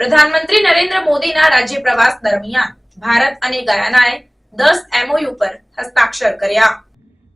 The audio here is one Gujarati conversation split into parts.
પ્રધાનમંત્રી નરેન્દ્ર મોદીના રાજ્ય પ્રવાસ દરમિયાન ભારત અને ગયાનાએ દસ એમઓયુ પર હસ્તાક્ષર કર્યા.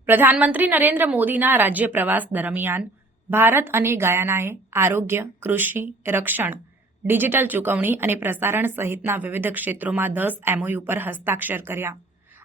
પ્રધાનમંત્રી નરેન્દ્ર મોદીના રાજ્ય પ્રવાસ દરમિયાન ભારત અને ગયાનાએ આરોગ્ય, કૃષિ, રક્ષણ, ડિજિટલ ચૂકવણી અને પ્રસારણ સહિતના વિવિધ ક્ષેત્રોમાં દસ એમઓયુ પર હસ્તાક્ષર કર્યા.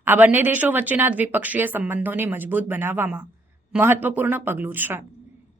આ બંને દેશો વચ્ચેના દ્વિપક્ષીય સંબંધોને મજબૂત બનાવવામાં મહત્વપૂર્ણ પગલું છે.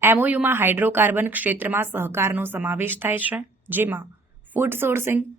એમઓયુમાં હાઇડ્રોકાર્બન ક્ષેત્રમાં સહકારનો સમાવેશ થાય છે, જેમાં ફૂડ સોર્સિંગ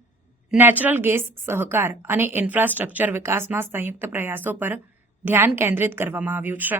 નેચરલ ગેસ સહકાર અને ઇન્ફ્રાસ્ટ્રક્ચર વિકાસમાં સંયુક્ત પ્રયાસો પર ધ્યાન કેન્દ્રિત કરવામાં આવ્યું છે.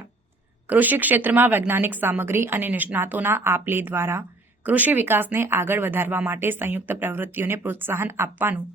કૃષિ ક્ષેત્રમાં વૈજ્ઞાનિક સામગ્રી અને નિષ્ણાતોના આપલે દ્વારા કૃષિ વિકાસને આગળ વધારવા માટે સંયુક્ત પ્રવૃત્તિઓને પ્રોત્સાહન આપવાનું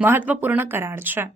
મહત્વપૂર્ણ કરાર છે.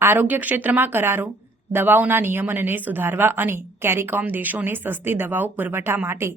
આરોગ્ય ક્ષેત્રમાં કરારો, દવાઓના નિયમનને સુધારવા અને કેરીકોમ દેશોને સસ્તી દવાઓ પુરવઠા માટે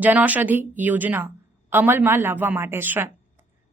જનૌષધિ યોજના અમલમાં લાવવા માટે છે.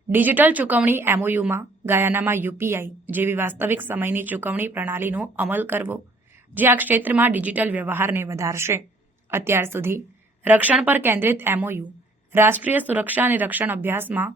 ડિજિટલ ચૂકવણી એમઓયુમાં ગાયાનામાં યુપીઆઈ જેવી વાસ્તવિક સમયની ચૂકવણી પ્રણાલીનો અમલ કરવો, જે આ ક્ષેત્રમાં ડિજિટલ વ્યવહારને વધારશે. અત્યાર સુધી રક્ષણ પર કેન્દ્રિત એમઓયુ રાષ્ટ્રીય સુરક્ષા અને રક્ષણ અભ્યાસમાં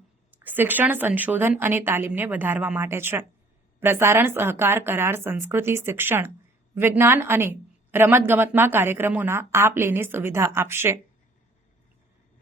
શિક્ષણ, સંશોધન અને તાલીમને વધારવા માટે છે. પ્રસારણ, સહકાર, કરાર, સંસ્કૃતિ, શિક્ષણ, વિજ્ઞાન અને રમતગમતમાં કાર્યક્રમોના આપ લેની સુવિધા આપશે.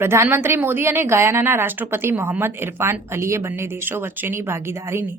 પ્રધાનમંત્રી મોદી અને ગાયાનાના રાષ્ટ્રપતિ મોહમ્મદ ઇરફાન અલીએ બંને દેશો વચ્ચેની ભાગીદારીને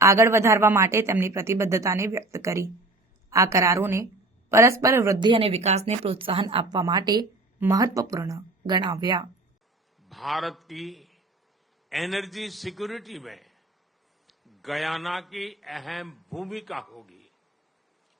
આગળ વધારવા માટે તેમની પ્રતિબદ્ધતાને વ્યક્ત કરી આ કરારોને પરસ્પર વૃદ્ધિ અને વિકાસને પ્રોત્સાહન આપવા માટે મહત્વપૂર્ણ ગણાવ્યા भारत की एनर्जी सिक्योरिटी में गयाना की अहम भूमिका होगी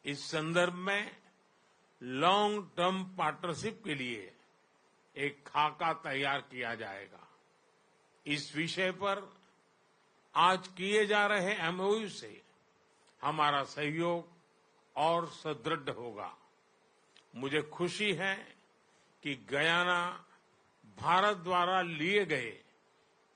इस संदर्भ में लॉन्ग टर्म पार्टनरशिप के लिए एक खाका तैयार किया जाएगा। इस विषय पर आज किए जा रहे एमओयू से हमारा सहयोग और सुदृढ़ होगा। मुझे खुशी है कि गयाना भारत द्वारा लिए गए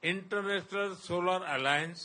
international solar alliance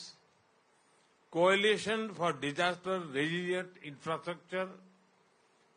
coalition for disaster resilient infrastructure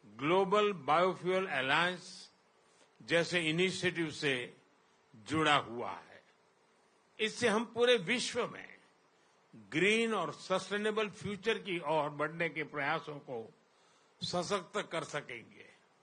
global biofuel alliance जैसे इनिशिएटिव से जुड़ा हुआ है। इससे हम पूरे विश्व में ग्रीन और सस्टेनेबल फ्यूचर की ओर बढ़ने के प्रयासों को सशक्त कर सकेंगे।